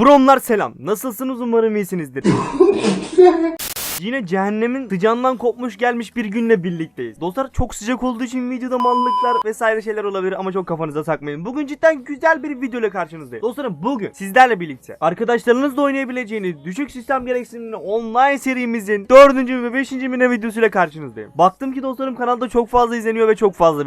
Bromlar selam. Nasılsınız umarım iyisinizdir. Yine cehennemin sıcağından kopmuş gelmiş bir günle birlikteyiz. Dostlar çok sıcak olduğu için videoda mallıklar vesaire şeyler olabilir ama çok kafanıza takmayın. Bugün cidden güzel bir video ile karşınızdayım. Dostlarım bugün sizlerle birlikte arkadaşlarınızla oynayabileceğiniz düşük sistem gereksinimli online serimizin 4. ve 5. mine videosuyla karşınızdayım. Baktım ki dostlarım kanalda çok fazla izleniyor ve çok fazla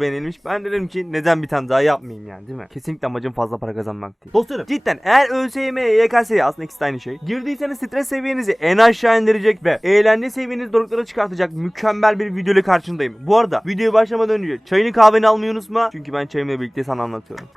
beğenilmiş. Ben dedim ki neden bir tane daha yapmayayım yani değil mi? Kesinlikle amacım fazla para kazanmak değil. Dostlarım cidden eğer ÖSYM, YKS aslında ikisi aynı şey. Girdiyseniz stres seviyenizi en aşağı indirecek ve eğlence seviyenizi doruklara çıkartacak mükemmel bir video ile karşındayım. Bu arada videoya başlamadan önce çayını kahveni almayı unutma. Çünkü ben çayımla birlikte sana anlatıyorum.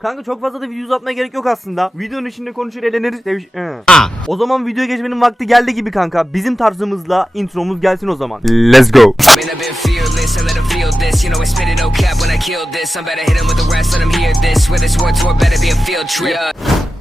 Kanka çok fazla da video uzatmaya gerek yok aslında. Videonun içinde konuşur eğleniriz. Seviş... Ee. O zaman videoya geçmenin vakti geldi gibi kanka. Bizim tarzımızla intromuz gelsin o zaman. Let's go.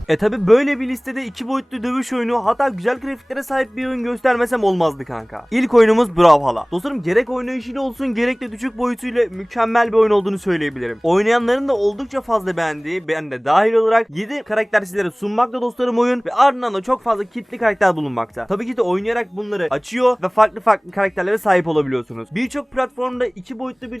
E tabi böyle bir listede iki boyutlu dövüş oyunu hatta güzel grafiklere sahip bir oyun göstermesem olmazdı kanka. İlk oyunumuz Brawlhalla. Dostlarım gerek oynayışıyla olsun gerek de düşük boyutuyla mükemmel bir oyun olduğunu söyleyebilirim. Oynayanların da oldukça fazla beğendiği ben de dahil olarak 7 karakter sizlere sunmakta dostlarım oyun ve ardından da çok fazla kitli karakter bulunmakta. Tabii ki de oynayarak bunları açıyor ve farklı farklı karakterlere sahip olabiliyorsunuz. Birçok platformda iki boyutlu bir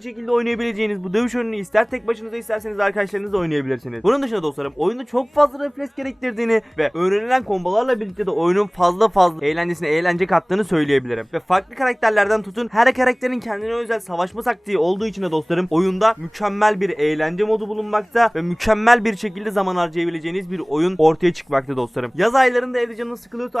şekilde oynayabileceğiniz bu dövüş oyununu ister tek başınıza isterseniz arkadaşlarınızla oynayabilirsiniz. Bunun dışında dostlarım oyunda çok fazla refleks gerektirdiğini ve öğrenilen kombolarla birlikte de oyunun fazla fazla eğlencesine eğlence kattığını söyleyebilirim. Ve farklı karakterlerden tutun her karakterin kendine özel savaşma taktiği olduğu için de dostlarım oyunda mükemmel bir eğlence modu bulunmakta ve mükemmel bir şekilde zaman harcayabileceğiniz bir oyun ortaya çıkmakta dostlarım. Yaz aylarında evde canınız sıkılıyorsa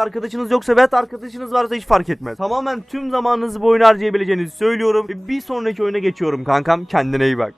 arkadaşınız yoksa veya arkadaşınız varsa hiç fark etmez. Tamamen tüm zamanınızı bu oyuna harcayabileceğinizi söylüyorum bir sonraki oyuna geçiyorum kankam kendine iyi bak.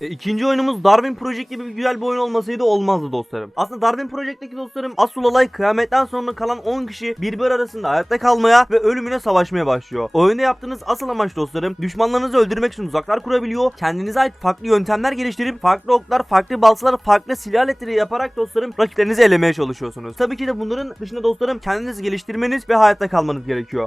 E, ikinci oyunumuz Darwin Project gibi bir güzel bir oyun olmasaydı olmazdı dostlarım. Aslında Darwin Project'teki dostlarım asıl olay kıyametten sonra kalan 10 kişi birbiri arasında hayatta kalmaya ve ölümüne savaşmaya başlıyor. Oyunda yaptığınız asıl amaç dostlarım düşmanlarınızı öldürmek için uzaklar kurabiliyor. Kendinize ait farklı yöntemler geliştirip farklı oklar, farklı balsalar, farklı silah aletleri yaparak dostlarım rakiplerinizi elemeye çalışıyorsunuz. Tabii ki de bunların dışında dostlarım kendinizi geliştirmeniz ve hayatta kalmanız gerekiyor.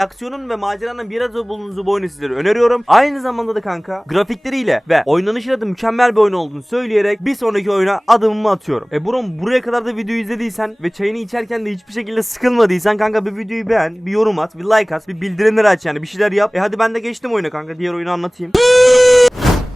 Aksiyonun ve maceranın bir arada bulunduğunuzu bu oyunu sizlere öneriyorum. Aynı zamanda da kanka grafikleriyle ve oynanışıyla da mükemmel bir oyun olduğunu söyleyerek bir sonraki oyuna adımımı atıyorum. E Brom buraya kadar da videoyu izlediysen ve çayını içerken de hiçbir şekilde sıkılmadıysan kanka bir videoyu beğen, bir yorum at, bir like at, bir bildirimleri aç yani bir şeyler yap. E hadi ben de geçtim oyuna kanka diğer oyunu anlatayım.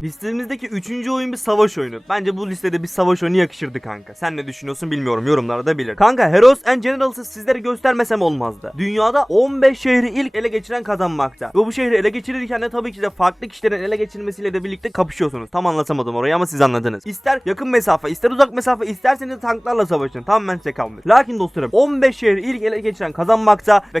Listemizdeki üçüncü oyun bir savaş oyunu. Bence bu listede bir savaş oyunu yakışırdı kanka. Sen ne düşünüyorsun bilmiyorum yorumlarda bilir. Kanka Heroes and Generals'ı sizlere göstermesem olmazdı. Dünyada 15 şehri ilk ele geçiren kazanmakta. Ve bu şehri ele geçirirken de tabii ki de farklı kişilerin ele geçirmesiyle de birlikte kapışıyorsunuz. Tam anlatamadım orayı ama siz anladınız. İster yakın mesafe, ister uzak mesafe, isterseniz tanklarla savaşın. Tamamen size kalmış. Lakin dostlarım 15 şehri ilk ele geçiren kazanmakta ve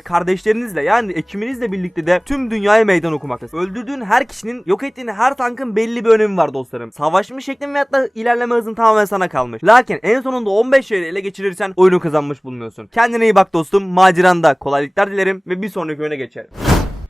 kardeşlerinizle yani ekiminizle birlikte de tüm dünyaya meydan okumaktasınız. Öldürdüğün her kişinin, yok ettiğin her tankın belli bir önemi var dostlarım. Savaşma şeklin ve hatta ilerleme hızın tamamen sana kalmış. Lakin en sonunda 15 şehri ele geçirirsen oyunu kazanmış bulunuyorsun. Kendine iyi bak dostum. Maceranda kolaylıklar dilerim ve bir sonraki oyuna geçelim.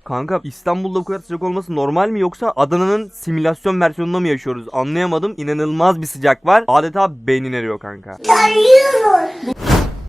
Kanka İstanbul'da bu kadar sıcak olması normal mi yoksa Adana'nın simülasyon versiyonunda mı yaşıyoruz? Anlayamadım. İnanılmaz bir sıcak var. Adeta beynin eriyor kanka.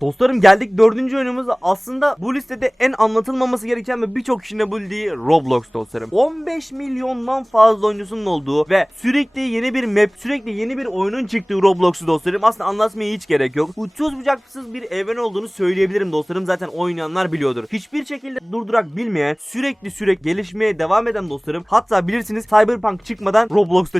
Dostlarım geldik dördüncü oyunumuza aslında bu listede en anlatılmaması gereken ve birçok kişinin bildiği Roblox dostlarım. 15 milyondan fazla oyuncusunun olduğu ve sürekli yeni bir map sürekli yeni bir oyunun çıktığı Roblox'u dostlarım aslında anlatmaya hiç gerek yok. Uçsuz bucaksız bir evren olduğunu söyleyebilirim dostlarım zaten oynayanlar biliyordur. Hiçbir şekilde durdurak bilmeyen sürekli sürekli gelişmeye devam eden dostlarım hatta bilirsiniz Cyberpunk çıkmadan Roblox'ta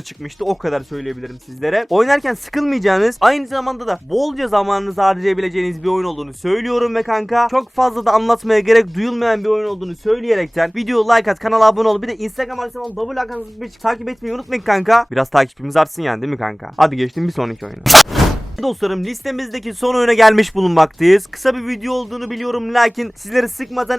çıkmıştı o kadar söyleyebilirim sizlere. Oynarken sıkılmayacağınız aynı zamanda da bolca zamanınızı harcayabileceğiniz bir oyun olduğunu söylüyorum ve kanka çok fazla da anlatmaya gerek duyulmayan bir oyun olduğunu söyleyerekten video like at kanala abone ol bir de Instagram adresimi double akanızı takip etmeyi unutmayın kanka. Biraz takipçimiz artsın yani değil mi kanka? Hadi geçtim bir sonraki oyuna. Dostlarım listemizdeki son oyuna gelmiş bulunmaktayız. Kısa bir video olduğunu biliyorum lakin sizleri sıkmadan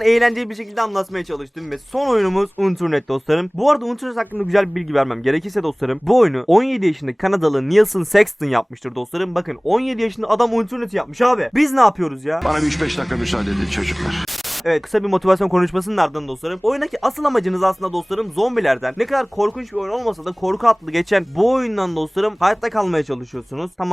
eğlenceli bir şekilde anlatmaya çalıştım ve son oyunumuz Unturnet dostlarım. Bu arada Unturnet hakkında güzel bir bilgi vermem gerekirse dostlarım. Bu oyunu 17 yaşındaki Kanadalı Nielsen Sexton yapmıştır dostlarım. Bakın 17 yaşında adam Unturnet'i yapmış abi. Biz ne yapıyoruz ya? Bana bir 3-5 dakika müsaade edin çocuklar. Evet kısa bir motivasyon konuşmasının ardından dostlarım. Oyundaki asıl amacınız aslında dostlarım zombilerden. Ne kadar korkunç bir oyun olmasa da korku atlı geçen bu oyundan dostlarım hayatta kalmaya çalışıyorsunuz. Tam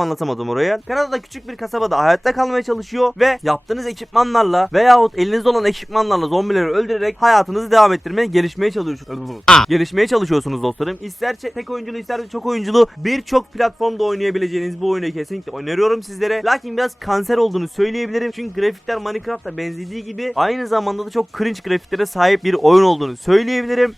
anlatamadım oraya. Kanada'da küçük bir kasabada hayatta kalmaya çalışıyor ve yaptığınız ekipmanlarla veyahut elinizde olan ekipmanlarla zombileri öldürerek hayatınızı devam ettirmeye gelişmeye çalışıyorsunuz. gelişmeye çalışıyorsunuz dostlarım. İster tek oyunculu ister de çok oyunculu birçok platformda oynayabileceğiniz bu oyunu kesinlikle öneriyorum sizlere. Lakin biraz kanser olduğunu söyleyebilirim. Çünkü grafikler Minecraft'a benzediği gibi aynı zamanda da çok cringe grafiklere sahip bir oyun olduğunu söyleyebilirim.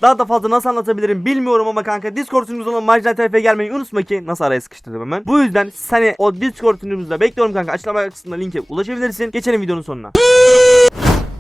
Daha da fazla nasıl anlatabilirim bilmiyorum ama kanka Discord sunucumuz olan Marjinal TF'ye gelmeyi unutma ki nasıl araya sıkıştırdım hemen. Bu yüzden seni o Discord sunucumuzda bekliyorum kanka. Açıklama kısmında linke ulaşabilirsin. Geçelim videonun sonuna.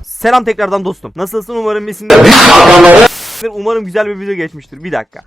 Selam tekrardan dostum. Nasılsın umarım iyisindir. Umarım güzel bir video geçmiştir. Bir dakika.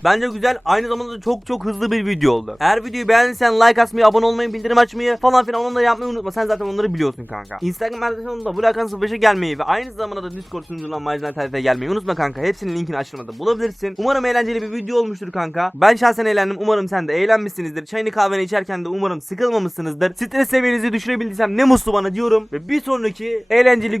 Bence güzel aynı zamanda da çok çok hızlı bir video oldu. Eğer videoyu beğendiysen like atmayı, abone olmayı, bildirim açmayı falan filan onları yapmayı unutma. Sen zaten onları biliyorsun kanka. Instagram adresimde Bulakan 05'e gelmeyi ve aynı zamanda da Discord sunuculan Marjinal Tayfa'ya gelmeyi unutma kanka. Hepsinin linkini açıklamada bulabilirsin. Umarım eğlenceli bir video olmuştur kanka. Ben şahsen eğlendim. Umarım sen de eğlenmişsinizdir. Çayını kahveni içerken de umarım sıkılmamışsınızdır. Stres seviyenizi düşürebildiysem ne mutlu bana diyorum. Ve bir sonraki eğlenceli,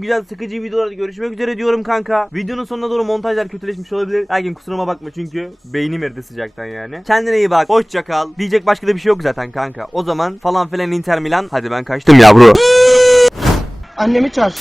güzel, sıkıcı videolarda görüşmek üzere diyorum kanka. Videonun sonuna doğru montajlar kötüleşmiş olabilir. Lakin kusuruma bakma çünkü beynim eridi sıcaktan yani. Kendine iyi bak. Hoşça kal. Diyecek başka da bir şey yok zaten kanka. O zaman falan filan Inter Milan. Hadi ben kaçtım yavru. Annemi çağır.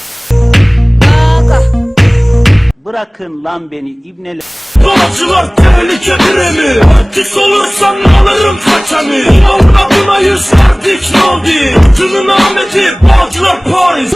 Bırakın lan beni ibneler. Dolapçılar tehlike birimi Artist olursam alırım kaçanı Avrupa buna yüz verdik ne oldu Tümün Ahmet'i Bağcılar Paris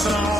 song.